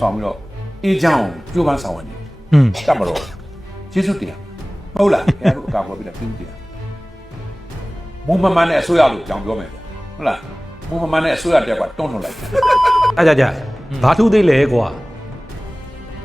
ဆောင်ပြီးတော့အေးချမ်းအောင်ကြိုးပမ်းဆောင်ဝင်နေတယ်อืมတတ်မတော့ကျေးဇူးတင်ဟုတ်လားခင်ဗျားတို့အကာအကွယ်ပြတာကျေးဇူးတင်မုံမမနဲ့အစိုးရလို့ကြောင်ပြောမယ်ဗျဟုတ်လားမုံမမနဲ့အစိုးရတက်ကတွန်းထုတ်လိုက်တယ်အားကြကြဘာထူးသေးလဲကွာ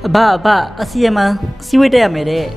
အဘအဘအစီအမံစီဝေးတက်ရမယ်တဲ့ဩ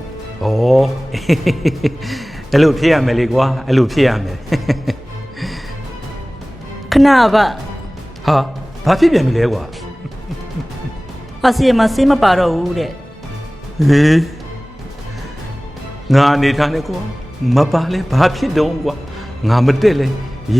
အဲ့လိုဖြစ်ရမယ်လေကွာအဲ့လိုဖြစ်ရမယ်ခဏအဘဟာဘာဖြစ်ပြန်ပြီလဲကွာ အစီအမံစေးမပါတော့ဘူးတဲ့ဟေးငါအနေထားနဲ့ကွာမပါလဲဘာဖြစ်တုံးကွာငါမတက်လဲ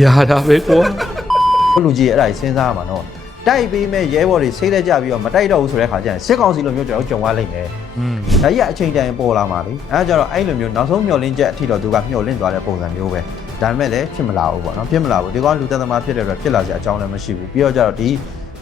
ရာတာပဲကွာဘလူကြီးအဲ့ဒါကြီးစဉ်းစားရမှာနော်တိုက်ပေးမဲ့ရဲဘော်တွေစိတ်လက်ကြပြီးတော့မတိုက်တော့ဘူးဆိုတဲ့ခါကျရင်စစ်ကောင်စီလိုမျိုးကျွန်တော်တို့ကြုံရလိမ့်မယ်อืมဒါကြီးကအချိန်တန်ပေါ်လာမှာလေအဲဒါကြတော့အဲ့လိုမျိုးနောက်ဆုံးမျောလင်းချက်အထိတော့သူကမျောလင့်သွားတဲ့ပုံစံမျိုးပဲဒါပေမဲ့လည်းဖြစ်မလာဘူးပေါ့နော်ဖြစ်မလာဘူးဒီကောင်လူသက်သမားဖြစ်တဲ့အတွက်ဖြစ်လာစရာအကြောင်းလည်းမရှိဘူးပြီးတော့ကြတော့ဒီ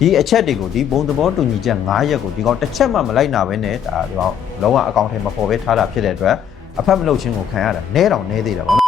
ဒီအချက်တွေကိုဒီဘုံသဘောတူညီချက်9ရက်ကိုဒီကောင်တစ်ချက်မှမလိုက်နာဘဲနဲ့ဒါဒီကောင်လုံးဝအကောင့်ထဲမှာပေါ်ပဲထားတာဖြစ်တဲ့အတွက်အဖက်မလုပ်ချင်းကိုခံရတာနဲတောင်နဲသေးတယ်ပေါ့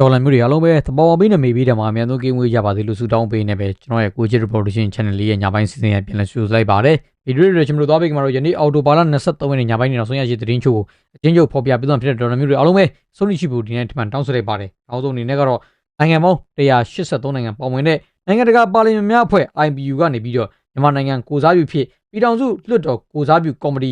ဒေါ်လာမျိုးတွေအားလုံးပဲသဘောပေးနေမိပြီးတယ်မှာအများဆုံးကိန်းဝေးကြပါသေးလို့ဆုတောင်းပေးနေပဲကျွန်တော်ရဲ့ကိုချစ် reportation channel လေးရဲ့ညပိုင်းစီစဉ်ရပြန်လည်ရှုလိုက်ပါတယ်ဗီဒီယိုတွေကျွန်တော်တို့သွားပြီးကြမှာတော့ယနေ့အော်တိုဘာလ23ရက်နေ့ညပိုင်းနေတော့ဆုံးရရှိသတင်းချို့ကိုအချင်းချုပ်ဖော်ပြပြီးတော့ဖြစ်တဲ့ဒေါ်လာမျိုးတွေအားလုံးပဲဆုံးဖြတ်ရှိဖို့ဒီနေ့ဒီမှာတောင်းဆိုလိုက်ပါတယ်နောက်ဆုံးအနေနဲ့ကတော့နိုင်ငံပေါင်း183နိုင်ငံပါဝင်တဲ့နိုင်ငံတကာပါလီမန်များအဖွဲ့ IPU ကနေပြီးတော့ မြန်မာနိုင်ငံကိုစားပြုဖြစ်ပြည်ထောင်စုလွှတ်တော်ကိုစားပြုကော်မတီ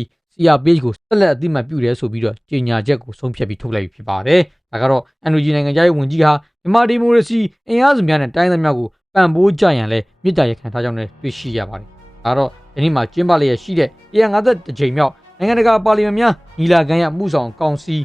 CRPH ကိုဆက်လက်အသိမှတ်ပြုတယ်ဆိုပြီးတော့ကြေညာချက်ကိုဆုံးဖြတ်ပြီးထုတ်လိုက်ပြီဖြစ်ပါတယ်။ဒါကတော့ NUG နိုင်ငံသားရေးဝန်ကြီးဟာမြန်မာဒီမိုကရေစီအင်အားစုများနဲ့တိုင်းသားများကိုပံ့ပိုးကြရန်လဲမြစ်တာရက်ခံထားကြောင်းလည်းတွေ့ရှိရပါတယ်။ဒါကတော့ဒီနေ့မှာကျင်းပလျက်ရှိတဲ့150ကြိမ်မြောက်နိုင်ငံတကာပါလီမန်များညီလာခံရမှုဆောင်ကောင်စီ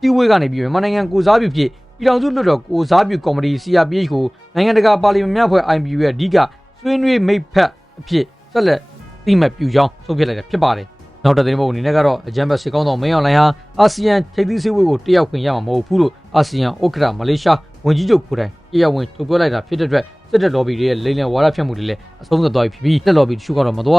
တီဝေးကနေပြီးမြန်မာနိုင်ငံကိုစားပြုဖြစ်ပြည်ထောင်စုလွှတ်တော်ကိုစားပြုကော်မတီ CRPH ကိုနိုင်ငံတကာပါလီမန်များဖွဲ့ IPU ရဲ့အဓိကဆွေးနွေးမိတ်ဖက် အဖြစ်ဆက်လက်သိမှတ်ပြုကြောင်းဆုံးဖြတ်လိုက်တာဖြစ်ပါတယ်။နောက်တဲ့သတင်းပုံအနေနဲ့ကတော့အကြံဘတ်စစ်ကောင်းဆောင်မင်းအောင်လှိုင်ဟာအာဆီယံထိပ်သီးစည်းဝေးကိုတက်ရောက်ခွင့်ရမှာမဟုတ်ဘူးလို့အာဆီယံဥက္ကဋ္ဌမလေးရှားဝန်ကြီးချုပ်ကိုယ်တိုင်တရားဝင်ထုတ်ပြောလိုက်တာဖြစ်တဲ့အတွက်စစ်တပ် lobby တွေရဲ့လိမ်လည်ဝါဒဖြန့်မှုတွေလည်းအဆုံးသတ်သွားပြီဖြစ်ပြီးစစ် lobby တချို့ကတော့မတော်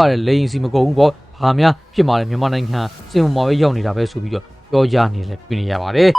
ရတဲ့လိမ်စီမကုန်ဘူးပေါ့ဘာများဖြစ်မှာလဲမြန်မာနိုင်ငံစင်မမော်ပဲရောက်နေတာပဲဆိုပြီးတော့ပြောကြနေလဲပြနေရပါတယ်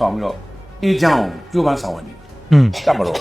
ဆောင်ပြီးတော့အေးချမ်းအောင်ကြိုးပမ်းဆောင်ဝင်နေတယ်อืมတတ်မတော့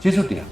ကျေးဇူးတင်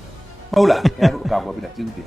ဟုတ်လားခင်ဗျားတို့အကာအကွယ်ပြတာကျေးဇူးတင်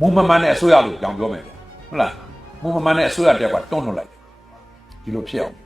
မုံမမနဲ့အစိုးရလို့ကြောင်ပြောမယ်ဗျဟုတ်လားမုံမမနဲ့အစိုးရတက်ကတွန်းထုတ်လိုက်တယ်ဒီလိုဖြစ်အောင်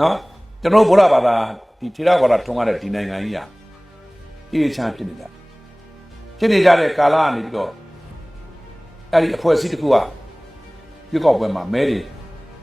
နော်ကျွန်တော်ဗုဒ္ဓဘာသာဒီထေရဝါဒထုံးရတဲ့ဒီနိုင်ငံကြီးอ่ะအေးချမ်းဖြစ်နေကြဖြစ်နေကြတဲ့ကာလကနေပြီးတော့အဲ့ဒီအဖွဲ့အစည်းတစ်ခုကပြုကောက်ပွဲမှာမဲတွေ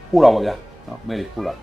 ပို့တာပါဗျာနော်မဲတွေပို့တာ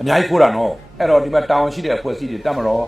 အများကြီးခိုးတာနော်အဲ့တော့ဒီမှာတာဝန်ရှိတဲ့အဖွဲ့အစည်းတွေတက်မတော့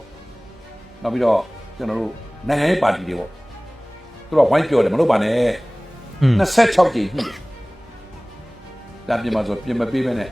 နောက်ပြီးတော့ကျွန်တော်တို့နိုင်ငံရေးပါတီတွေပေါ့ သူတို့ကဝိုင်းပြောတယ်မလုပ်ပါနဲ့อืม26ကြိမ်ညှိတယ်ဒါပြင်မှာဆိုပြင်မပေးပဲနဲ့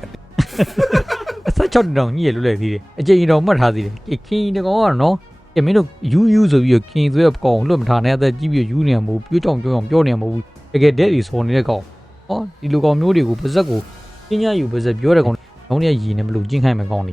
အဆက်6တောင်ညည့်ရလို့လည်းသေးတယ်အကြိမ်တော်မှတ်ထားသေးတယ်ကခင်တကောင်ကတော့နော်ကမင်းတို့ယူယူဆိုပြီးတော့ခင်သွေးကောင်လွတ်မထားနဲ့အသက်ကြီးပြီးယူနေမှာမဟုတ်ဘူးပြောကြောင်ပြောအောင်ပြောနေမှာမဟုတ်ဘူးတကယ်ဒက်တွေစော်နေတဲ့ကောင်ဟောဒီလိုကောင်မျိုးတွေကိုပါဇက်ကိုပညာယူပါဇက်ပြောတဲ့ကောင်လုံးရရည်နေမလို့ကျင်းခိုင်းမှာကောင်းနေ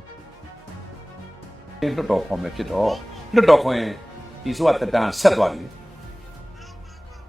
လွတ်တော်ခေါ်မယ်ဖြစ်တော့လွတ်တော်ခေါ်ရင်ဒီဆိုကတက်တန်းဆက်သွားပြီ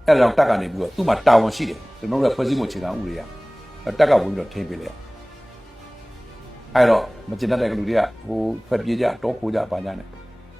အဲ့ဒါကြောင့်တက်ကနေပြီးတော့သူ့မှာတာဝန်ရှိတယ်ကျွန်တော်တို့ကဖွဲ့စည်းမှုအခြေခံဥပဒေရတက်ကဝင်ပြီးတော့ထိန်းပေးလိုက်အဲ့တော့မကျင်တတ်တဲ့လူတွေကဟိုဖက်ပြေးကြတောခိုးကြပါကြနဲ့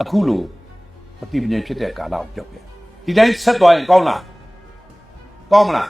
အခုလိုမတိမငြိမ်ဖြစ်တဲ့ကာလကိုကြောက်ပြဒီတိုင်းဆက်သွားရင်ကောင်းလားကောင်းမလား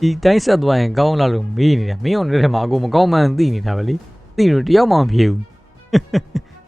ဒီတိုင်းဆက်သွားရင်ကောင်းလားလို့မေးနေတာမင်းအောင်တဲ့ထဲမှာအကိုမကောင်းမှန်းသိနေတာပဲလေသိလို့တယောက်မှမဖြေဘူး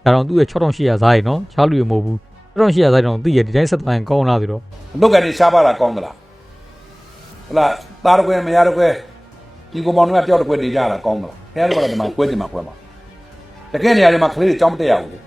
ဒါတော့သူ့ရဲ့6800စားရည်နော်ချားလူရမဟုတ်ဘူး 6800စားတော့သိရဒီတိုင်းဆက်သွားရင်ကောင်းလားဆိုတော့အလုတ်ကနေရှားပါတာကောင်းသလားဟလာသားတကွဲမရတကွဲဒီကောင်မောင်တွေကပျောက်တကွဲနေကြတာကောင်းသလားခင်ဗျားတို့ကတော့ဒီမှာကွဲတင်မှာကွဲမှာတကယ်နေရာတွေမှာကလေးတွေကြောင်းမတက်ရဘူးလေ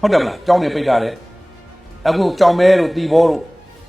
ဟုတ်တယ်မလားကြောင်းနေပိတ်ထားတယ်အခုကြောင်းမဲတို့တီဘောတို့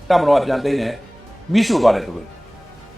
တမတော်ကပြန်သိမ်းတယ်မိရှုသွားတယ်သူတို့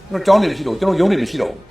ကျွန်တော်ကြောင်းနေမရှိတော့ဘူးကျွန်တော်ရုံးနေမရှိတော့ဘူး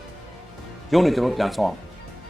ရုံးနေကျွန်တော်ပြန်ဆောင်အောင်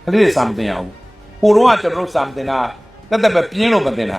ကလေးတွေစာမတင်ရဘူးဟိုတော့ကကျွန်တော်တို့စာမတင်တာတက်တက်ပဲပြင်းလို့မတင်တာ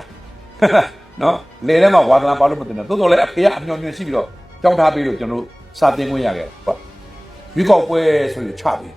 နော်လေထဲမှာဝါသနာပါလို့မတင်တာတိုးတော်လည်းအဖေကအမျော်မြင်ရှိပြီးတော့ကြောင်းထားပြီးလို့ကျွန်တော်တို့စာတင်ခွင့်ရခဲ့ဟုတ်ရွေးကောက်ပွဲဆိုရင်ချပြီး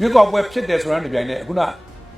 ရွေးကောက်ပွဲဖြစ်တယ်ဆိုတဲ့နေပြိုင်နဲ့အခုန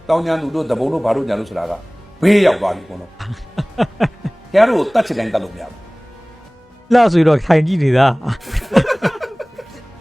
တောင်းကျမ်းသူတို့တဘုံတို့ဘာတို့ညာလို့ဆိုတာကဘေးရောက်သွားပြီဘုံတော့ကျန်တို့တတ်ချင်တိုင်းတတ်လို့မရဘူးလှဆိုတော့ခိုင်ကြည့်နေတာ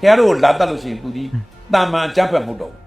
ကျန်တို့လာတတ်လို့ရှိရင်သူဒီတာမန်အကြမ်းဖက်မဟုတ်တော့ဘူး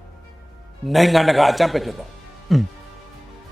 နိုင်ငံတကာအကြမ်းဖက်ဖြစ်သွား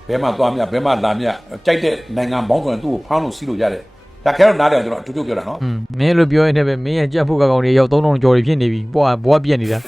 ဘဲမှာသွားမြဘဲမှာလာမြကြိုက်တဲ့နိုင်ငံဘောင်းဆိုရင်သူ့ကိုဖောင်းလို့စီးလို့ရတယ်ဒါခဲတော့နားတယ်ကျွန်တော်အထူးထူးပြောတာနော်อืมမင်းလိုပြောရင်လည်းပဲမင်းရဲ့ကြက်ဖို့ကောင်တွေရောက်3000ကျော်တွေဖြစ်နေပြီဘွားဘွားပြက်နေတာ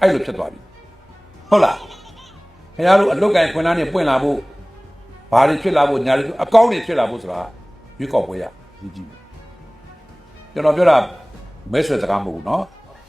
အဲ့လိုဖြစ်သွားပြီဟုတ်လားခင်ဗျားတို့အလုတ်ကန်ခွန်းသားနေပွင့်လာဖို့ဘာတွေဖြစ်လာဖို့ညာတွေအကောင့်တွေဖြစ်လာဖို့ဆိုတာရွေးကောက်ပွဲရကြီးကြီးပဲကျွန်တော်ပြောတာမဲဆွဲစကားမဟုတ်ဘူးနော်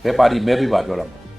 ဘယ်ပါတီမဲပေးပါပြောတာမဟုတ်ဘူး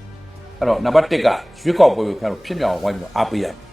အဲ့တော့နံပါတ်1ကရွေးကောက်ပွဲကိုခင်ဗျားတို့ဖြစ်မြောင်အောင်ဝိုင်းပြီးတော့အားပေးရမယ်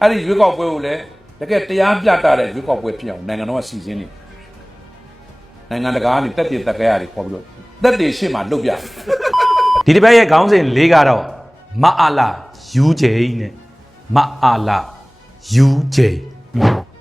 အဲ့ဒီရွေးကောက်ပွဲကိုလည်းတကယ်တရားပြတတဲ့ရွေးကောက်ပွဲဖြစ်အောင်နိုင်ငံတော်ကစီစဉ်နေနိုင်ငံတကာကနေတက်တည်တက်ကြရတယ်ခေါ်ပြီးတော့တက်တည်ရှေ့မှာလုပ်ပြတယ်ဒီတစ်ပတ်ရဲ့ခေါင်းစဉ်လေးကတော့မအာလာယူဂျိနဲ့မအာလာယူဂျိ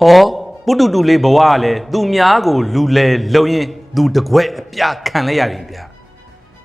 ဩပုတူတူလေးဘဝကလည်းသူများကိုလူလဲလုံရင်သူတကွက်အပြခံလိုက်ရတယ်ဗျာ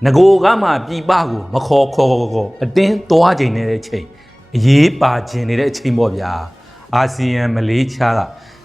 ငကိုကမှပြပကိုမခေါ်ခေါ်ခေါ်ခေါ်အတင်းသွားချိန်နေတဲ့ချိန် အရေးပါခြင်းနေတဲ့အချိန်ပေါ့ဗျာအာဆီယံမလေးရှားက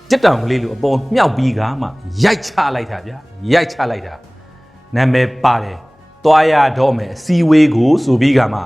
ကြက်တောင်ကလေးလိုအပေါ်မြောက်ပြီးကမှရိုက်ချလိုက်တာဗျာရိုက်ချလိုက်တာနာမည်ပါတယ်တွားရတော့မယ်အစည်းအဝေးကိုဆိုပြီးကမှ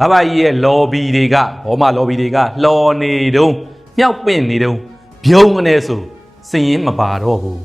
ဘဘကြီးရဲ့ lobby တွေကဘောမ lobby တွေကလှော်နေတုံးမြောက်ပင့်နေတုံးပြုံးကနေဆိုစည်ရင်မပါတော့ဘူး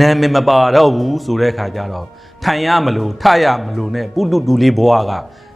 နာမည်မပါတော့ဘူးဆိုတဲ့ခါကျတော့ထိုင်ရမလို့ထရမလို့နဲ့ပုတုတူလေးဘွားက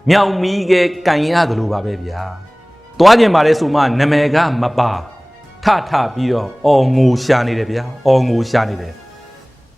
မြောက်မီးကဲကန်ရတယ်လို့ပါပဲဗျာ တွားကျင်ပါလေဆိုမှနာမည်ကမပါထထပြီးတော့အော်ငိုရှာနေတယ်ဗျာအော်ငိုရှာနေတယ်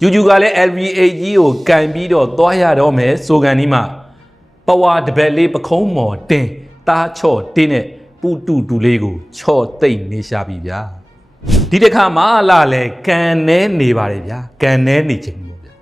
ကျူကျူကလည်း LVA ကြီးကိုကန်ပြီးတော့သွားရတော့မယ်ဆိုကန်ဒီမှာပဝါတပက်လေးပခုံးမော်တင်တားချော့တင်းနဲ့ပူတူတူလေးကိုချော့သိမ့်နေရှာပြီဗျာဒီတစ်ခါမှလာလဲကန်နေနေပါတယ်ဗျာကန်နေနေခြင်းပေါ့ဗျာ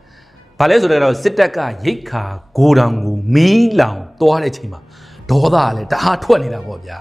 ဘာလဲဆိုတော့စစ်တပ်ကရိတ်ခါဂိုတောင်ကိုမီးလောင်သွားတဲ့ချိန်မှာ ဒေါသကလည်းတအားထွက်နေတာပေါ့ဗျာ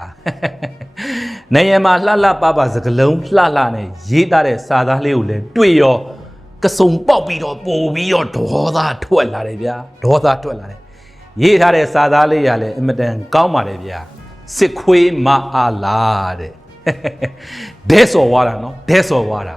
နေရမှာလှလှပပစကလုံးလှလှနဲ့ရေးသားတဲ့စာသားလေးကိုလည်းတွေ့ရောကစုံပေါက်ပြီးတော့ပို့ပြီးတော့ဒေါသထွက်လာတယ်ဗျာဒေါသထွက်လာတယ်ရေးထားတဲ့စာသားလေးရလဲအင်မတန်ကောင်းပါတယ်ဗျာစစ်ခွေးမအားလာတဲ့ဒဲစော်ဝါတာနော်ဒဲစော်ဝါတာ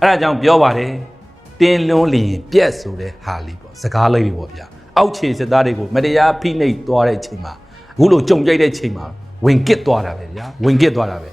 အဲ့ဒါကြောင့်ပြောပါတယ်တင်းလွန်းလျင်ပြက်ဆိုတဲ့ဟာလေးပေါ့စကားလေးတွေပေါ့ဗျာအောက်ခြေစစ်သားတွေကိုမတရားဖိနှိပ်သွားတဲ့ချိန်မှာ အခုလိုကြုံကြိုက်တဲ့ချိန်မှာဝင်ကစ်သွားတာပဲဗျာဝင်ကစ်သွားတာပဲ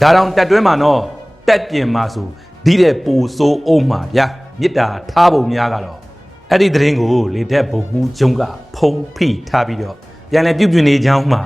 ဒါတောင်တက်တွဲမှာတော့တက်ပြင်မှာဆိုဒီတဲ့ပူဆိုးအောင်မှာဗျာမေတ္တာထားပုံများကတော့အဲ့ဒီသတင်းကိုလေတက်ဘုံမှုကျုံကဖုံးဖိထားပြီးတော့ပြန်လဲပြုတ်ပြနေချောင်းမှာ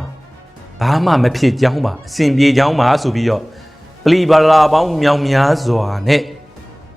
ဘာမှမဖြစ်ချောင်းပါအစဉ်ပြေချောင်းပါဆိုပြီးတော့ပလီပါလာပေါင်းမြောင်များစွာနဲ့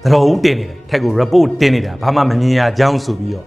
သတော်ဦးတင်နေတယ်ထက်ကို report တင်နေတာဘာမှမမြင်ရချောင်းဆိုပြီးတော့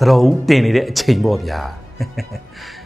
သတော်ဦးတင်နေတဲ့အချိန်ပေါ့ဗျာ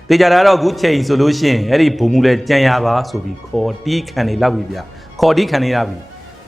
တေချာတာတော့အခုချိန်ဆိုလို့ရှိရင်အဲ့ဒီဘုံမူလဲကြံရပါဆိုပြီးခေါ်တီးခံနေလောက်ပြီဗျာခေါ်တီးခံနေရပြီ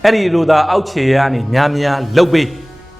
အဲ့ဒီလိုသာအောက်ခြေကနေများများလှုပ်ပေး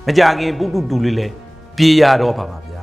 မကြခင်ပုတုတူလေးလဲပြေးရတော့ပါပါဗျာ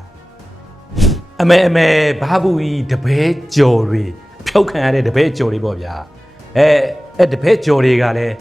အမေအမေဘာဘူးကြီးတပည့်ကြော်တွေဖြုတ်ခံရတဲ့တပည့်ကြော်တွေပေါ့ဗျာအဲအဲ့တပည့်ကြော်တွေကလည်း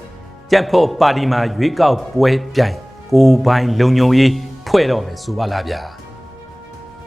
ကြက်ဖို့ပါတီမှာရွေးကောက်ပွဲပြိုင်ကိုယ်ပိုင်လုံညုံရေးဖွဲ့တော့မယ်ဆိုပါလားဗျာ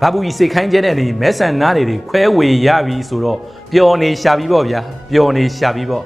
ဘာဘူးကြီးစိတ်ခိုင်းကျဲတဲ့နေမဲဆန်နားတွေတွေခွဲဝေရပြီဆိုတော့ပျော်နေရှာပြီပေါ့ဗျာပျော်နေရှာပြီပေါ့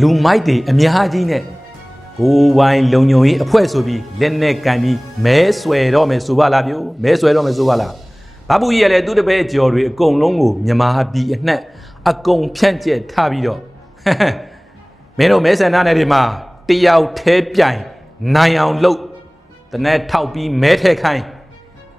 လူမိုက်တွေအများကြီးနဲ့ကိုယ်ဝိုင်းလုံညုံရေးအဖွဲဆိုပြီးလက်နဲ့ကန်ပြီးမဲဆွဲတော့မယ်ဆိုပါလားပြိုမဲဆွဲတော့မယ်ဆိုပါလားဘာဘူးကြီးကလည်းသူ့တပည့်ကြော်တွေအကုန်လုံးကိုမြမာပြည်အနှက်အကုန်ဖြန့်ကျက်ထားပြီးတော့မင်းတို့မဲဆန္ဒနယ်တွေမှာတယောက်သေးပြိုင်နိုင်အောင်လုပ်တနက်ထောက်ပြီးမဲထဲခိုင်း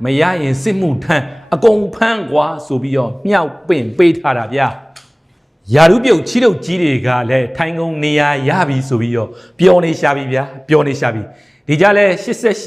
မရရင်စစ်မှုထမ်းအကုန်ဖမ်းကွာဆိုပြီးတော့မြောက်ပင့်ပေးထားတာဗျာယာရုပြုတ်ချီတုတ်ကြီးတွေကလည်းထိုင်ကုန်နေရာရပြီဆိုပြီးတော့ပျော်နေရှာပြီဗျာပျော်နေရှာပြီဒီကြလဲ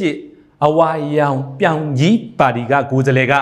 88အဝါရောင်ပြောင်ကြီးပါတီကကိုယ်စလဲက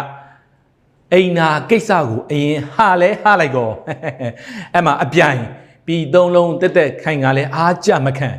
အိမ်နာကိစ္စကိုအရင်ဟာလဲဟာလိုက်ကောအဲ့မှာအပြိုင်ပြီးသုံးလုံးတက်တက်ခိုင်ကလည်းအားကြမခံ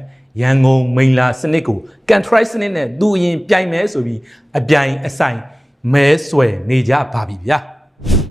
ရန်ကုန်မိန်လာစနစ်ကို control စနစ်နဲ့သူအရင်ပြိုင်မဲဆိုပြီးအပြိုင်အဆိုင်မဲဆွဲနေကြပါပြီဗျာ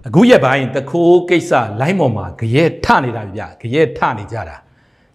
အခုရက်ပိုင်းတခိုးကိစ္စလိုင်းပေါ်မှာကြရဲထနေတာဗျာကြရဲထနေကြတာ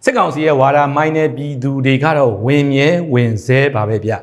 စစ်ကောင်စီရဲ့ဝါဒမိုင်းတဲ့ပြည်သူတွေကတော့ဝင်မြဲဝင်စဲပါပဲဗျာ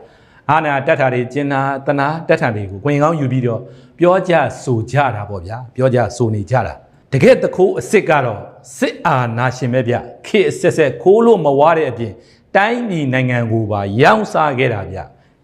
အာနာတက်တာတွေကျင်နာတနာတက်တာတွေကိုဝင်ကောင်းယူပြီးတော့ပြောကြဆိုကြတာပေါ့ဗျာပြောကြဆိုနေကြတာတကယ်တခိုးအစ်စ်ကတော့စစ်အာဏာရှင်ပဲဗျခေတ်အဆက်ဆက်ခိုးလို့မဝါတဲ့အပြင် တိုင်းပြည်နိုင်ငံကိုပါရောင်းစားခဲ့တာဗျ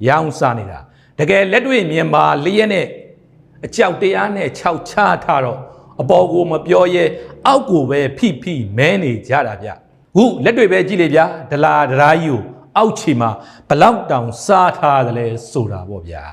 ရောင်းစားနေတာတကယ်လက်တွေ့မြန်မာလျက်နဲ့အကြောက်တရားနဲ့ခြောက်ချထားတော့အပေါ်ကိုမပြောရဲအောက်ကိုပဲဖိဖိမဲနေကြတာဗျခုလက်တွေ့ပဲကြည့်လေဗျဒလာဒရာကြီးကိုအောက်ခြေမှာဘလောက်တောင်စားထားတယ်လဲဆိုတာပေါ့ဗျာ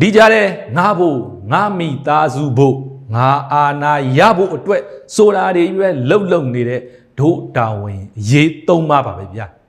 ဒီကြတဲ့ငါဖို့ငါမိသားစုဖို့ငါအာနာရဖို့အတွက်ဆိုတာတွေရွယ်လှုပ်လှုပ်နေတဲ့ဒုတာဝန်အရေးသုံးပါပါပဲဗျာ။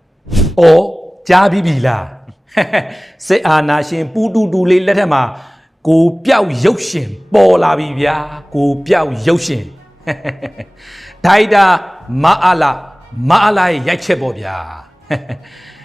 အော်ကြားပြီးပြီလား။စစ်အာနာရှင်ပူတူတူလေးလက်ထက်မှာကိုပြောက်ရုပ်ရှင်ပေါ်လာပြီဗျာ။ကိုပြောက်ရုပ်ရှင်ဒိုက်တာမအားလာမအားလာရဲ့ရိုက်ချက်ပေါ့ဗျာ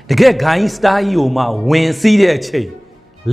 တကယ်ဂိုင်းစတားကြီးကိုမှဝင်စည်းတဲ့အချိန်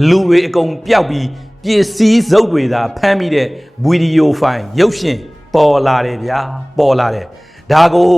လူတွေအကုန်ပျောက်ပြီးပစ္စည်းစုပ်တွေသာဖမ်းမိတဲ့ဗီဒီယိုဖိုင်ရုပ်ရှင်ပေါ်လာတယ်ဗျာပေါ်လာတယ်ဒါကို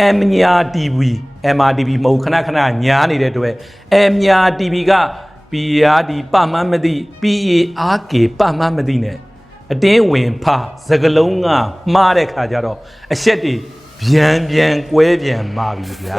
အမညာ TV MRTV မဟုတ်ခဏခဏညားနေတဲ့အတွက်အမညာ TV က PRD ပမှန်းမသိ PARK ပမှန်းမသိနဲ့အတင်းဝင်ဖစကလုံးကမှားတဲ့ခါကျတော့အချက်တွေဗျံဗျံကွဲဗျံမာပြီဗျာ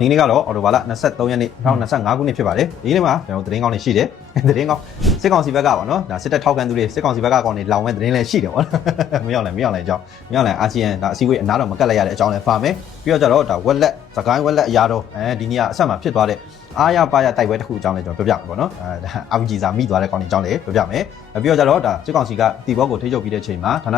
ဒီနေ့ကတော့အော်တိုဘာလ23ရက်နေ့2025ခုနှစ်ဖြစ်ပါတယ်ဒီနေ့မှာကျွန်တော်သတင်းကောင်းတွေရှိတယ်သတင်းကောင်းစစ်ကောင်စီဘက်ကပါနော်ဒါစစ်တပ်ထောက်ခံသူတွေစစ်ကောင်စီဘက်ကကောင်တွေလောင်မဲ့သတင်းလည်းရှိတယ်ဗောနော်မရောက်လည်းမရောက်လည်းအကြောင်းမရောက်လည်းအာဆီယံဒါအစည်းအဝေးအနားတော့မကတ်လိုက်ရတဲ့အကြောင်းလည်းပါမယ်ပြီးတော့ကြတော့ဒါဝက်လက်သကိုင်းဝက်လက်အရာတော့အဲဒီနေ့ကအဆက်မှာဖြစ်သွားတဲ့ အားရပါရတိုက်ပွဲတစ်ခုအကြောင်းလည်းကျွန်တော်ပြောပြမယ်ဗောနော်အဲဒါအာဗီဂျီစာမိသွားတဲ့ကောင်တွေအကြောင်းလည်းပြောပြမယ်ပြီးတော့ကြတော့ဒါစစ်ကောင်စီကတီဘောကိုထိချုပ်ပြီးတဲ့ချိန်မှာဌာန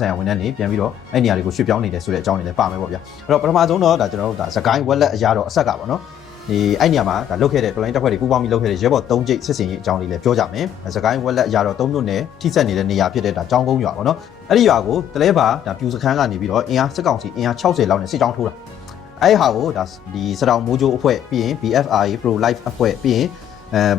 ဆိုင်ရာဝန်ထမ်းတွေပြန်ပြီးတော့အဲ့နေရာတွေကိုရွှေ့ပြောင်းနေတယ်ဆိုတဲ့အကြောင်းတွေလည်းပါမယ်ဗောဗျာအဲ့တော့ပထမဆုံးတော့ဒါကျွန်တော်တို့ဒါသကိုင်းဝက်လက်အရာတော့အဆက်ကဗောနော်ဒီအဲ့နေရာမှာဒါလုတ်ခဲ့တဲ့တော်လိုင်းတက်ဖွဲ့တွေပူးပေါင်းပြီးလုတ်ခဲ့တဲ့ရဲဘော်၃ကျိတ်စစ်စင်ရေးအကြောင်းလေးလည်းပြောကြမယ်။စကိုင်းဝက်လက်အရာတော်၃မြို့နယ်ထိစက်နေတဲ့နေရာဖြစ်တဲ့ဒါចောင်းကုန်းရွာပေါ့နော်။အဲ့ဒီရွာကိုတလဲပါဒါပြူစခန်းကနေပြီးတော့အင်အားစစ်ကောင်စီအင်အား60လောက်နဲ့စစ်ကြောင်းထိုးတာ။ အဲ့ဒီဟာကိုဒါဒီစတောင်မိုးကြိုးအဖွဲ့ပြီးရင် BFRA Pro Life အဖွဲ့ပြီးရင်အဲ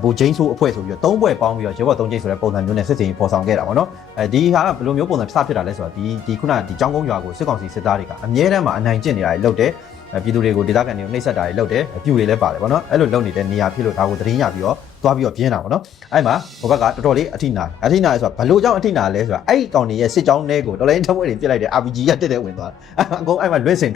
ဘူဂျိန်းဆိုးအဖွဲ့ဆိုပြီးတော့၃ဘွဲ့ပေါင်းပြီးတော့ရဲဘော်၃ကျိတ်ဆိုတဲ့ပုံစံမျိုးနဲ့စစ်စင်ရေးပေါ်ဆောင်ခဲ့တာပေါ့နော်။အဲဒီဟာကဘယ်လိုမျိုးပုံစံစဖြစ်တာလဲဆိုတော့ဒီဒီခုနဒီចောင်းကုန်းရွာကိုစစ်ကောင်စီစစ်သားတွေကအမြဲတမ်းမှာအနိုင်ကျင့်နေတာတွေလုပ်တယ်။အဲပြည်သူတွေကိုဒေသခံတွေကိုနှိပ်စက်တာတွေလုပ်တယ်အပြူတွေလည်းပါတယ်ဗောနော်အဲ့လိုလုပ်နေတဲ့နေရာဖြစ်လို့ဒါကိုသတင်းရပြီးတော့ သွားပြီးတော့ပြင်းတာဗောနော်အဲ့မှာဟိုဘက်ကတော်တော်လေးအထိနာအထိနာလဲဆိုတာဘလို့ကြောင့်အထိနာလဲဆိုတာအဲ့ဒီကောင်တွေရဲ့စစ်ကြောင်းတွေကိုတော်လိုင်းထုံးဝဲတွေပြစ်လိုက်တဲ့ RPG ကတက်တဲ့ဝင်သွားတာအကုန်အဲ့မှာလွင့်စင်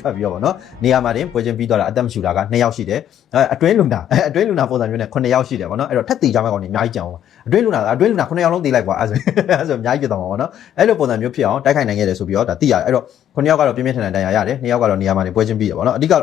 ထွက်ပြီးတော့ဗောနော်နေရာမှာတင်ပွဲချင်းပြီးတော့တာအသက်မရှူတာက2ယောက်ရှိတယ်အဲအတွင်းလူနာအဲအတွင်းလူနာပုံစံမျိုးနဲ့9ယောက်ရှိတယ်ဗောနော်အဲ့တော့ထက်တီကြမဲ့ကောင်တွေအများကြီးကြံအောင်အတွင်းလူနာအတွင်းလူနာ9ယောက်လုံးတေးလိုက်ကွာအဲ့ဆိုအဲ့ဆိုအများကြီးပြတော့မှာဗောနော်အဲ့လိုပုံစံမျိုးဖြစ်အောင်တိုက်ခိုက်နိုင်ခဲ့တယ်ဆိုပြီးတော့ဒါသိရတယ်အဲ့တော့9ယောက်ကတော့ပြင်းပြင်းထန်ထန်တန်ရာရတယ်2ယောက်ကတော့နေရာမှာနေပွဲချင်းပြီးတယ်ဗောနော်အဓိက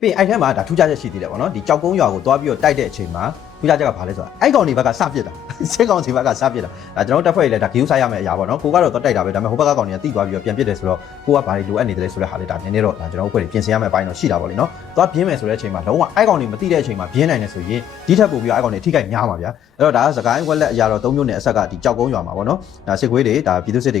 ပြီးရင်အဲ့ထဲမှာဒါထူးခြားချက်ရှိသေးတယ်ပေါ့နော်ဒီကြောက်ကုန်းရွာကိုသွားပြီးတော့တိုက်တဲ့အချိန်မှာ ထူးခြားချက်ကဘာလဲဆိုတော့အဲ့ကောင်တွေဘက်ကစပစ်တာစစ်ကောင်စီဘက်ကစပစ်တာဒါကျွန်တော်တို့တက်ဖွဲ့တွေလည်းဒါဂီယူဆိုင်ရမယ့်အရာပေါ့နော်ကိုကတော့တော့တိုက်တာပဲဒါပေမဲ့ဟိုဘက်ကကောင်တွေကတိသွားပြီးတော့ပြန်ပစ်တယ်ဆိုတော့ကိုကဘာတွေလိုအပ်နေတယ်ဆိုတဲ့ဟာလေးဒါနည်းနည်းတော့ဒါကျွန်တော်တို့ဖွဲ့တွေပြင်ဆင်ရမယ့်အပိုင်းတော့ရှိတာပေါ့လေနော်သွားပြင်းမယ်ဆိုတဲ့အချိန်မှာလုံးဝအဲ့ကောင်တွေမတိတဲ့အချိန်မှာပြင်းနိုင်တယ်ဆိုရင်ဒီထက်ပိုပြီးတော့အဲ့ကောင်တွေထိခိုက်များမှာဗျာအဲ့တော့ဒါကစကိုင်းဝက်လက်အရာတော့၃မျိုးနဲ့အဆက်ကဒီကြောက်ကုန်းရွာမှာပေါ့နော်ဒါစစ်ခွေးတွေဒါပြည်သူစစ်တွေ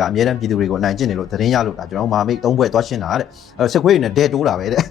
ကအများတန်းပြည်သူတွေကိုအနိုင်ကျင့်နေလို့သတင်းရလို့ဒါကျွန်တော်တို့မာမိတ်၃ဘွဲ့သွားရှင်းတာတဲ့အဲ့တော့စစ်ခွေးတွေနဲ့ဒဲတိုးတာပဲတဲ့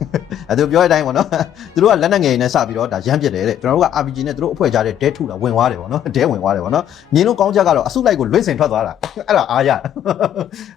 အဲ့သူပြောတဲ့အတိုင်းပေါ့နော်သူတို့ကလက်နက်ငယ်တွေနဲ့စပြီးတော့ဒါရမ်းပစ်တယ်တဲ့ကျွန်တော်တို့က RPG နဲ့သူတို့အဖွဲ့ကြားတဲ့ဒဲထုတာဝင်သွားတယ်ပေါ့နော်ဒဲဝင်သွားတယ်ပေါ့နော်မြင်းလုံးကောင်းချက်ကတော့အစုလိုက်ကိုလွင့်စင်ထွက်သွားတာအဲ့ဒါအားရ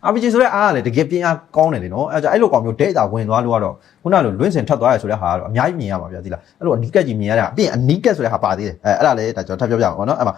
RPG ဆိုတဲ့အားကလည်းတကယ်ပြင်းအားကောင်းတယ်လေနော်အဲ့ဒါအဲ့လိုကောင်မျိုးဒဲတာဝင်သွားလို့ကတော့ ခုနကလိုလွင့်စင်ထွက်သွားရဆိုတဲ့ဟာကတော့အများကြီးမြင်ရမှာဗျာသီလားအဲ့လိုအနီးကက်ကြီးမြင်ရတာအပြင်အနီးကက်ဆိုတဲ့ဟာပါသေးတယ်အဲအဲ့ဒါလည်းဒါကျွန်တော်ထပ်ပြောပြအောင်ပေါ့နော်အဲ့မှာ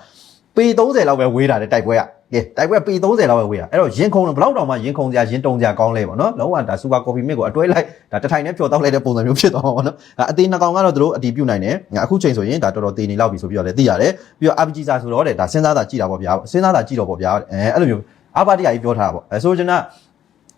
ပေ30လောက်ပဲဝေးတာတဲ့တိုက်ပွဲကကဲတိုက်ပွဲပေ30လောက်ပဲဝေးတာအဲ့တော့ရင်ခုံတော့ဘလောက်တောင်မှရင်ခုံစရာရင်တုံစရာကောင်းလဲပေါ့နော်လုံးဝဒါစူပါကော်ဖီမစ်ကိုအတွဲလိုက်ဒါတစ်ထိုင်နဲ့ဖြော်တောက်လိုက်တဲ့ပုံစံမျိုးဖြစ်သွားမှာပေါ့နော်ဒါအသေးနှကောင်ကတော့သူတို့အတီးပြုတ်နိုင်တယ်အခုချိန်ဆိုရင်ဒါတော်တော်တည်နေလောက်ပြီဆိုပြီးတော့လည်းသိရတယ်ပြီးတော့ RPG စာဆိုတော့တဲ့ဒါစဉ်းစားတာကြည့်တာပေါ့ဗျာစဉ်းစားတာကြည့်တော့ပေါ့ဗျာအဲအဲ့လိုမျိုးအာပါတီယာကြီးပြောထားတာပေါ့အဲဆိုကျွန်တော်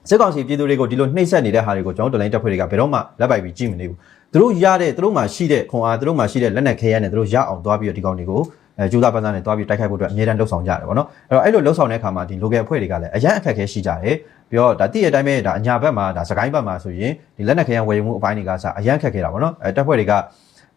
စစ်ကောင်စီပြည်သူတွေကိုဒီလိုနှိပ်စက်နေတဲ့ဟာတွေကိုကျွန်တော်တို့တိုင်းတပ်ဖွဲ့တွေကဘယ်တော့မှလက်ပိုက်ပြီးကြည့်မနေဘူးသူတို့ရတဲ့သူတို့မှရှိတဲ့ခွန်အားသူတို့မှရှိတဲ့လက်နက်ခဲယမ်းနဲ့သူတို့ရအောင်သွားပြီးတော့ဒီကောင်တွေကိုအဲကျူးသားပန်းစားနဲ့သွားပြီးတိုက်ခိုက်ဖို့အတွက်အများတန်းလှုပ်ဆောင်ကြတယ်ပေါ့နော်အဲ့တော့အဲ့လိုလှုပ်ဆောင်တဲ့အခါမှာဒီ local အဖွဲ့တွေကလည်းအရန်အခက်အခဲရှိကြတယ်ပြီးတော့ဒါတည့်ရတိုင်းပဲဒါအညာဘက်မှာဒါစကိုင်းဘက်မှာဆိုရင်ဒီလက်နက်ခဲယမ်းဝယ်ယူမှုအပိုင်းတွေကစအရန်ခက်ခဲတာပေါ့နော်အဲတပ်ဖွဲ့တွေက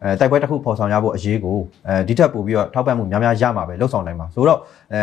အဲတိုက်ပွဲတစ်ခုပေါ်ဆောင်ရဖို့အရေးကိုအဲဒီထက်ပိုပြီးတော့ထောက်ပံ့မှုများများရမှာပဲလှုပ်ဆောင်နိုင်မှာဆိုတော့အဲ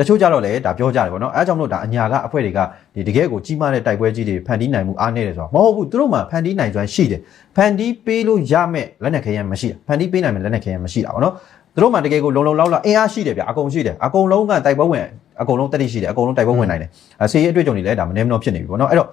တချို့ကြတော့လေဒါပြောကြတယ်ပေါ့နော်အဲအကြောင်းမလို့ဒါအညာကအဖွဲ့တွေကဒီတကယ်ကိုကြီးမားတဲ့တိုက်ပွဲကြီးတွေဖန်တီးနိုင်မှုအားနည်းတယ်ဆိုတော့မဟုတ်ဘူးသူတို့မှဖန်တီးနိုင်စွမ်းရှိတယ်ဖန်တီးပေးလို့ရမဲ့လက်နက်ခဲယမ်းမရှိတာဖန်တီးပေးနိုင်မဲ့လက်နက်ခဲယမ်းမရှိတာပေါ့နော်သူတို့မှတကယ်ကိုလုံလုံလောက်လောက်အင်အားရှိတယ်ဗျအကုန်ရှိတယ်အကုန်လုံးကတိုက်ပွဲဝင်အကုန်လုံးတက်တိရှိတယ်အကုန်လုံးတိုက်ပွဲဝင်နိုင်တယ်အဲဆေးရေးအတွေ့အကြုံတွေလည်းဒါမနေမနှောဖြစ်နေပြီပေါ့နော်အဲ့တော့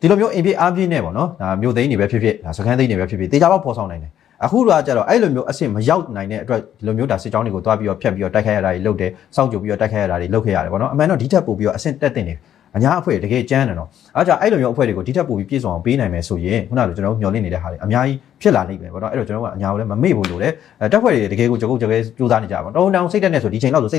ဒီလိုမျိုးအင်ပြအားပြည့်နေပေါ့နော်ဒါမျိုးသိန်းတွေပဲဖြစ်ဖြစ်ဒါစကန်သိန်းတွေပဲဖြစ်ဖြစ်တေချာပေါက်ပေါ်ဆောင်နိုင်တယ် အခုတော့ကြတော့အဲ့လိုမျိုးအဆင့်မရောက်နိုင်တဲ့အတွက်ဒီလိုမျိုးဒါစစ်ကြောင်းတွေကိုတွားပြီးတော့ဖြတ်ပြီးတော့တိုက်ခိုက်ရတာတွေလုပ်တယ်စောင့်ကြိုပြီးတော့တိုက်ခိုက်ရတာတွေလုပ်ခဲ့ရတယ်ပေါ့နော်အမှန်တော့ဒီထက်ပိုပြီးတော့အဆင့်တက်တင်တယ်အညာအဖွဲ့တကယ်ကြမ်းတယ်နော်အားကြောင့်အဲ့လိုမျိုးအဖွဲ့တွေကိုဒီထက်ပိုပြီးပြည့်စုံအောင်ပေးနိုင်မယ်ဆိုရင်ခုနကကျွန်တော်တို့မျှော်လင့်နေတဲ့ဟာတွေအများကြီးဖြစ်လာနိုင်မယ်ပေါ့နော်အဲ့တော့ကျွန်တော်ကအညာကိုလည်းမမေ့ဖို့လိုတယ်အဲတက်ဖွဲ့တွေတကယ်ကိုကြုတ်ကြုတ်ကြဲကြိုးစားနေကြပါတော့တောင်းတောင်းစိတ်တက်နေဆိုဒီချိန်လောက်ဆိုစိ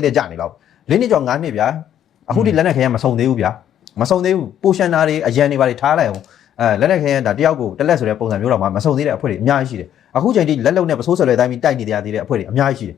တ်တက်ကြနေလောက်လင်းနေကြော်9နှစ်ဗျာအခုဒီလက်နဲ့ခဲရမဆုံသေးဘူးဗျာမဆုံသေးဘူးပိုရှန်နာတွေအရန်တွေပါတွေထားလိုက်အောင်အဲလက်နဲ့ခဲရဒါတယောက်ကိုတက်လက်ဆိုတဲ့ပုံစံမျိုးတော့မှမဆုံသေးတဲ့အဖွဲ့တွေအများကြီးရှိတယ် အခုချိန်ထိလက်လုံနဲ့ပစိုးဆွဲလွယ်တိုင်းပြီးတိုက်နေကြသေးတဲ့အဖွဲ့တွေအများကြီးရှိတယ်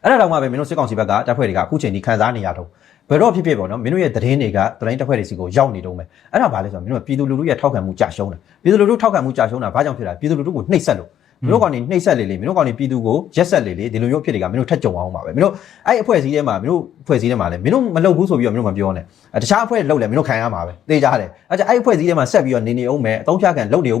အဲ့ဒါတော့မှပဲမင်းတို့စစ်ကောင်စီဘက်ကတပ်ဖွဲ့တွေကအခုချိန်ထိခံစားနေရတော့ဘယ်တော့ဖြစ်ဖြစ်ပေါ့နော်မင်းတို့ရဲ့သတင်းတွေကတိုင်းတပ်ဖွဲ့တွေစီကိုရောက်နေတော့မယ်အဲ့ဒါဘာလဲဆိုတော့မင်းတို့ပြည်သူလူထုရဲ့ထောက်ခံမှုကြာရှုံးတယ်ပြည်သူလူထုထောက်ခံမှုကြာရှုံးတာဘာကြောင့်ဖြစ်လဲပြည်သူလူထုကိုနှိပ်စက်လို့ မင်းတို့ကောင်နေနှိပ်စက်လေလေမင်းတို့ကောင်နေပြည်သူကိုရက်ဆက်လေလေဒီလိုမျိုးဖြစ်တွေကမင်းတို့ထက်ကြုံအောင်ပါပဲမင်းတို့အဲ့အဖွဲ့အစည်းထဲမှာမင်းတို့အဖွဲ့အစည်းထဲမှာလည်းမင်းတို့မလုပ်ဘူးဆိုပြီးတော့မင်းတို့မပြောနဲ့အဲတခြားအဖွဲ့လုပ်လဲမင်းတို့ခံရမှာပဲသိကြတယ်အဲ့ကျအဲ့အဖွဲ့အစည်းထဲမှာဆက်ပြီးတော့နေနေအောင်မယ်အသုံးချခံလုပ်နေအော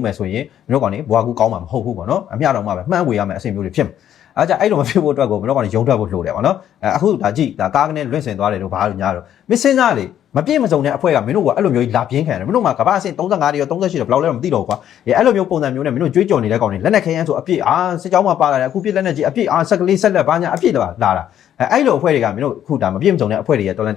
င်မယ်ဆိုရင်မင်းတို့ကောင်နေဘွားကူကောင်းမှာမဟုတ်ဘူးပေါ့နော်အမျှတော်မှာပဲမှန်းဝေရမယ်အဆင်မျိုးတွေဖြစ်မှာအဲ့ကြအဲ့လိုမဖြစ်ဖို့အတွက်ကိုမင်းတို့ကောင်နေရုံထွက်ဖို့လိုတယ်ပေါ့နော်အဲအခုဒါကြည့်ဒါကားကနေလွင့်စင်သွားတယ်လို့ဘာလို့ညားတော့မင်းစဉ်းစားလေ မပြည့်မစုံတဲ့အဖွဲ့ကမင်းတို့ကအဲ့လိုမျိုးလာပြင်းခံတယ်မင်းတို့မှာကဘာအဆင့်35ရော38ရောဘယ်လောက်လဲမသိတော့ဘူးကွာအဲအဲ့လိုမျိုးပုံစံမျိုးနဲ့မင်းတို့ကြွေးကြော်နေတဲ့ကောင်တွေလက်နက်ခဲယမ်းဆိုအပြည့်အာစစ်ကြောင်းမှာပါလာတယ်အခုပြည့်လက်နက်ကြီးအပြည့်အာဆက်ကလေးဆက်လက်ဘာညာအပြည့်လာလာတာအဲအဲ့လိုအဖွဲ့တွေကမင်းတို့အခုဒါမပြည့်မစုံတဲ့အဖွဲ့တွေရဲ့တော်လန်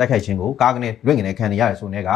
တိုက်ခိုက်ခြင်းကိုကားကနေလွင့်ကနေခံနေရတယ်ဆိုနေက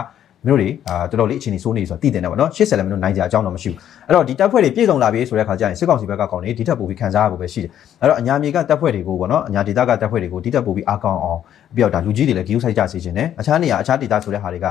မင်းတို့တွေအာတော်တော်လေးအခြေအနေစိုးနေဆိုတော့တည်တယ်နော်ဗောနော်ရှေ့ဆက်လည်းမင်းတို့နိုင်ကြအကြောင်းတော့မရှိဘူးအဲ့တော့ဒီတပ်ဖွဲ့တွေပြည်စုံလာပြီဆိုတဲ့ခါကျရင်စစ်ကောင်စီဘက်ကကောင်တွေဒီထက်ပိုပြီးခံစားရဖို့ပဲရှိတယ်အဲ့တော့အညာမြေကတပ်ဖွဲ့တွေကိုဗောနော်အညာဒေသကတပ်ဖွဲ့တွေကိုဒီထက်ပိုပြီးအားကောင်းအောင်ပြီးတော့ဒါလူကြီးတွေလည်းဂီယူဆိုင်ကြစေခြင်းနဲ့အခြားနေရာအခြားဒေသဆိုတဲ့ဟာတွေက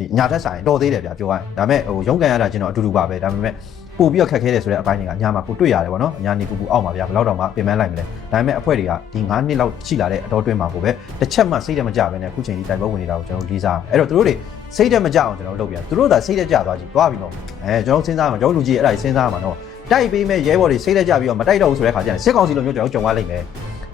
ဒီညာထက်ဆိုင်တော်သေးတယ်ဗျာပြောရရင်ဒါပေမဲ့ဟိုရုံးကန်ရတာချင်းတော့အတူတူပါပဲဒါပေမဲ့ပို့ပြီးတော့ခက်ခဲတယ်ဆိုတဲ့အပိုင်းတွေကညာမှာပို့တွေ့ရတယ်ဗောနော်အညာနေပူပူအောက်မှာဗျာဘယ်တော့တော့မှပြင်ပန်းလိုက်မလဲဒါပေမဲ့အဖွဲ့တွေကဒီ9နှစ်လောက်ရှိလာတဲ့အတော်တွင်းမှာကိုပဲတစ်ချက်မှစိတ်တမကြပဲနဲ့အခုချိန်ဒီတိုင်ပွဲဝင်နေတာကိုကျွန်တော်လေးစားအဲ့တော့သူတို့တွေစိတ်တမကြအောင်ကျွန်တော်လုပ်ပြသူတို့သာစိတ်တကြသွားကြည့်သွားပြီနော်အဲကျွန်တော်စဉ်းစားမှာကျွန်တော်လူကြီးအဲ့ဒါကြီးစဉ်းစားမှာနော်တိုက်ပေးမဲ့ရဲဘော်တွေစိတ်တကြပြီးတော့မတိုက်တော့ဘူးဆိုတဲ့ခါကျရင်စစ်ကောင်စီလိုမျိုးကျွန်တော်ကြုံသွားလိမ့်မယ်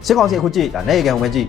စစ်ကောင်စီအခုကြည့်ဒါနေကံဝင်ကြည့်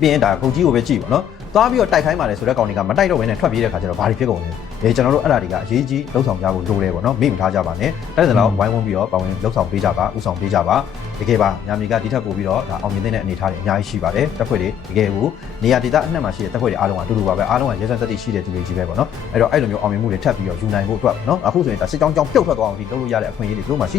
ပြီးရင်ဒါခုကြီးကိုပဲကြည့်ပါနော် သွားပြီးတော့တိုက်ခိုင်းပါလေဆိုတဲ့ကောင်တွေကမတိုက်တော့ဘဲနဲ့ထွက်ပြေးတဲ့ခါကျတော့ဘာတွေဖြစ်ကုန်လဲအဲကျွန်တော်တို့အဲ့ဒါတွေကအရေးကြီးလှုပ်ဆောင်ကြဖို့လိုတယ်ပေါ့နော်မိမထားကြပါနဲ့တိုက်စလောက်ဝိုင်းဝန်းပြီးတော့ပါဝင်လှုပ်ဆောင်ပေးကြပါဥဆောင်ပေးကြပါတကယ်ပါညာမီကဒီထက်ပိုပြီးတော့ဒါအောင်မြင်တဲ့အနေအထားတွေအများကြီးရှိပါတယ်တက်ဖွဲ့တွေတကယ်ကိုနေရာဒေသအနှံ့မှာရှိတဲ့တက်ဖွဲ့တွေအားလုံးကအတူတူပါပဲအားလုံးကရဲစံသက်တည်ရှိတဲ့သူတွေကြီးပဲပေါ့နော်အဲ့တော့အဲ့လိုမျိုးအောင်မြင်မှုတွေထပ်ပြီးတော့ယူနိုင်ဖို့အတွက်နော်အခုဆိုရင်ဒါစစ်ကြောင်းကြောင်းပြုတ်ထွက်သွားအောင်ဒီလုပ်လို့ရတဲ့အခွင့်အရေးတွေသူတို့မှရှိ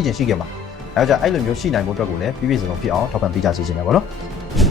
ချင်ရှိခဲ့မှာအဲ့တော့အဲ့လိုမျိုးရှိနိုင်ဖို့အတွက်ကိုလည်းပြည့်ပြည့်စုံစုံဖြစ်အောင်ထောက်ပံ့ပေးကြစီခြင်းတယ်ပေါ့နော်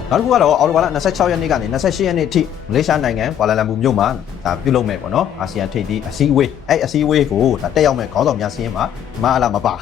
နောက်တစ်ခုကတော့အော်တိုဘာလ26ရက်နေ့ကနေ28ရက်နေ့အထိမလေးရှားနိုင်ငံကွာလာလမ်ပူမြို့မှာဒါပြုလုပ်မယ်ပေါ့နော်အာဆီယံထိပ်သီးအစည်းအဝေးအဲ့အစည်းအဝေးကိုဒါတက်ရောက်မဲ့ခေါင်းဆောင်များစီးရင်မှာမအားလားမပါ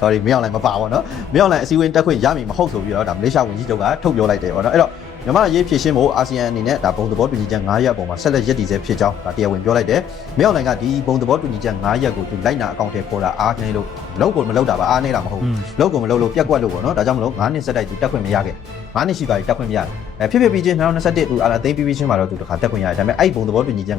sorry မင်းအောင်လိုက်မပါဘောနော်မင်းအောင်လိုက်အစည်းအဝေးတက်ခွင့်ရမည်မဟုတ်ဆိုပြီးတော့ဒါမလေးရှားဝန်ကြီးချုပ်ကထုတ်ပြောလိုက်တယ်ပေါ့နော်အဲ့တော့ မြန်မာရေးဖြည့်ရှင်းဖို့အာဆီယံအနေနဲ့ဒါဘုံသဘောတူညီချက်9ရပ်အပေါ်မှာဆက်လက်ရည်တည်စေဖြစ်ကြောင်းဒါတရားဝင်ပြောလိုက်တယ်မင်းအောင်လိုင်ကဒီဘုံသဘောတူညီချက်9ရပ်ကိုသူလိုက်နာအကောင့်ထဲပေါ်တာအားနေလို့လောက်ကိုမလောက်တာပါအားနေတာမဟုတ်ဘူးလောက်ကိုမလောက်လို့ပြက်ကွက်လို့ပေါ့နော်ဒါကြောင့်မလို့9နှစ်ဆက်တိုက်သူတက်ခွင့်မရခဲ့9နှစ်ရှိပါပြီတက်ခွင့်မရအဲဖြစ်ဖြစ်ပြီးချင်း2021သူအာလာသိမ်းပြီးပြီးချင်းမှာတော့သူတခါတက်ခွင့်ရတယ်ဒါပေမဲ့အဲ့ဘုံသဘောတူညီချက်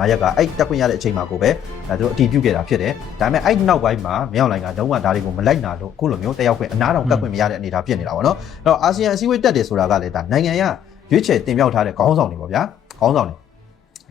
9ရပ်ကအဲ့တက်ခွင့်ရတဲ့အချိန်မှာကိုပဲဒါသူတို့အတည်ပြုခဲ့တာဖြစ်တယ်ဒါပေမဲ့အဲ့နောက်ပိုင်းမှာမင်းအောင်လိုင်ကလုံးဝဒါတွေကိုမလိုက်နာလို့အခုလိုမျိုးတက်ရောက်ခွင့်အနားတောင်တက်ခွင့်မရတဲ့အနေအထားဖြစ်နေတာပေါ့နော်အဲ့တော့အာဆီယံအစည်းအဝေးတက်တယ်ဆိုတာကလည်းဒါနိုင်ငံရ ရွေးချယ်တင်မြှောက်ထားတဲ့ခေါင်းဆောင်တွေပေါ့ဗျာခေါင်းဆောင်တွေ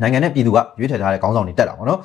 နိုင်ငံနဲ့ပြည်သူကရွေးထည့်ထားတဲ့ခေါင်းဆောင်တွေတက်တာပေါ့နော်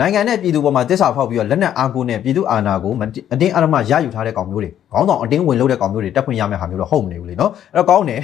နိုင်ငံနဲ့ပြည်သူပေါ်မှာတစ္ဆာဖောက်ပြီးတော့လက်နက်အားကိုနဲ့ပြည်သူအာဏာကိုအတင်းအဓမ္မရယူထားတဲ့ကောင်မျိုးတွေခေါင်းဆောင်အတင်းဝင်လုပ်တဲ့ကောင်မျိုးတွေတက်ခွင့်ရမယ့်ဟာမျိုးတော့ဟုတ်မနေဘူးလေနော်အဲ့တော့ကောင်းတယ်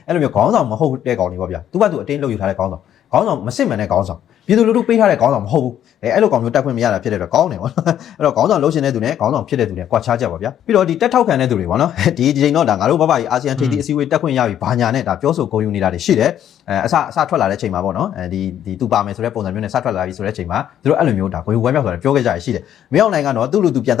အဲ့လိုမျိုးခေါင်းဆောင်မဟုတ်တဲ့ကောင်တွေပေါ့ဗျာသူကသူအတင်းလုပ်ယူထားတဲ့ခေါင်းဆောင်ခေါင်းဆောင်မစစ်မှန်တဲ့ခေါင်းဆောင် ပြည်သူလူထုပေးထားတဲ့ခေါင်းဆောင်မဟုတ်ဘူးအဲအဲ့လိုကောင်မျိုးတက်ခွင့်မရတာဖြစ်တဲ့တော့ကောင်းတယ်ပေါ့နော်အဲ့တော့ခေါင်းဆောင်လုပ်ရှင်တဲ့သူနဲ့ခေါင်းဆောင်ဖြစ်တဲ့သူနဲ့ကွာခြားချက်ပါဗျာပြီးတော့ဒီတက်ထောက်ခံတဲ့သူတွေပေါ့နော်ဒီဒီချိန်တော့ဒါငါတို့ဘဘကြီးအာဆီယံထိပ်သီးအစည်းအဝေးတက်ခွင့်ရပြီဘာညာနဲ့ဒါပြောဆိုဂုဏ်ယူနေတာတွေရှိတယ်အဲအစအစထွက်လာတဲ့ချိန်မှာပေါ့နော်အဲဒီဒီသူပါမယ်ဆိုတဲ့ပုံစံမျိုးနဲ့စထွက်လာပြီဆိုတဲ့ချိန်မှာသူတို့အဲ့လိုမျိုးဒါဂုဏ်ယူဝဲမြောက်ဆိုတာပြောခဲ့ကြရရှိတယ်မင်းအောင်နိုင်ကတော့သူ့လူသူပြန်တ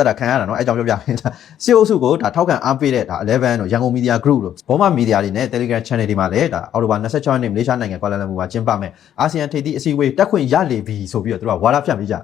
က်တာခံရတာနော်အဲအကြောင်းပြောပြမယ်ဒါစီအိုစုကိုဒါထောက်ခံအားပေးတဲ့ဒါ11တို့ရန်ကုန်မီဒီယာ group လို့ဘောမမီဒီယာတွေနဲ့ Telegram channel တွေမှာလည်းဒါအော်တိုဘာ26ရက်နေ့မလေးရှားနိုင်ငံကွာလာလမ်ပူမှာကျင်းပမယ်အာဆီယံထိပ်သီးအစည်းအဝေးတက်ခွင့်ရလေပြီဆိုပြီးတော့သူတို့ကဝါဒဖြန့်ပေးကြ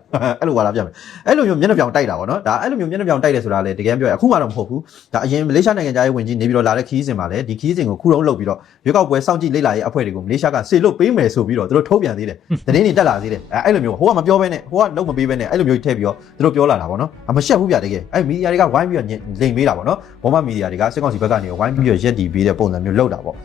အဲ့လိုဝါဒဖြန့်မယ်အဲ့လိုမျိုးမျက်နှာပြောင်တိုက်တာပေါ့နော်ဒါအဲ့လိုမျိုးမျက်နှာပြောင်တိုက်တယ်ဆိုတာလေတကယ်ပြောရအခုမှတော့မဟုတ်ဘူးဒါအရင်မလေးရှားနိုင်ငံသားရေးဝင်ကြီးနေပြီးတော့လာတဲ့ခီးစဉ်မှာလည်းဒီခီးစဉ်ကိုခုလုံးလုပ်ပြီးတော့ရွေးကောက်ပွဲစောင့်ကြည့်လေ့လာရေးအဖွဲ့တွေကိုမလေးရှားကစေလွတ်ပေးမယ်ဆိုပြီးတော့သူတို့ထုတ်ပြန်သေးတယ်သတင်းတွေတက်လာသေးတယ်အဲ့လိုမျိုးဟိုကမပြောဘဲနဲ့ဟိုကလုံးမပေးဘဲနဲ့အဲ့လိုမျိုးထည့်ပြီးတော့သူတို့ပြောလာတာပေါ့နော်အမရှက်ဘူးဗျတကယ်အဲ့မီဒီယာတွေကဝိုင်းပြီးတော့လိမ်ပေးတာပေါ့နော်ဘောမမီဒီယာတွေကစစ်ကောင်စီဘက်ကနေဝိုင်းပြီးတော့ရက်တီပေးတဲ့ပုံစံမျိုးလုပ်တာပေါ့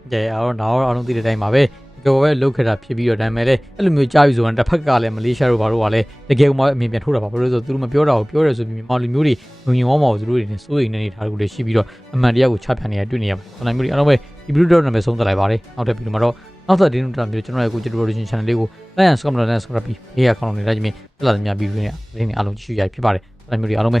ကြဲအားတော့နောက်အားလုံးသိတဲ့အတိုင်းပါပဲတ ကယ်ပဲလုတ်ခတာဖြစ်ပြီးတော့ဒါပေမဲ့လည်းအဲ့လိုမျိုးကြားပြီဆိုရင်တစ်ဖက်ကလည်းမလေးရှားတို့ဘာတို့ကလည်းတကယ်မှအမြင်ပြန်ထုတ်တာပါဘာလို့လဲဆိုတော့သူတို့မပြောတာကိုပြောရဲဆိုပြီးမြန်မာလူမျိုးတွေငုံငင်ဝမ်းမှာကိုသူတို့တွေနဲ့စိုးရိမ်နေနေတာကိုလည်းရှိပြီးတော့အမှန်တရားကိုချပြနေရတွေ့နေရပါတယ်။ခဏမျိုးတွေအားလုံးပဲဒီဗီဒီယိုတော့နာမည်ဆုံးသက်လိုက်ပါတယ်။နောက်ထပ်ဗီဒီယိုမှာတော့နောက်ထပ်ဒီနေ့တော့မျိုးကျွန်တော်ရဲ့ကိုကျတူ production channel လေးကို like and subscribe နဲ့ subscribe ပြီးဘေးကခေါင်းနေလိုက်ခြင်းတက်လာတဲ့များဗီဒီယိုတွေနဲ့အားလုံးကြည့်ရဖြစ်ပါတယ်။ခဏမျိုးတွေအားလုံးပဲ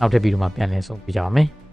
နောက်ထပ်ဗီဒီယိုမှာပြန်လည်ဆုံပြကြပါမယ်။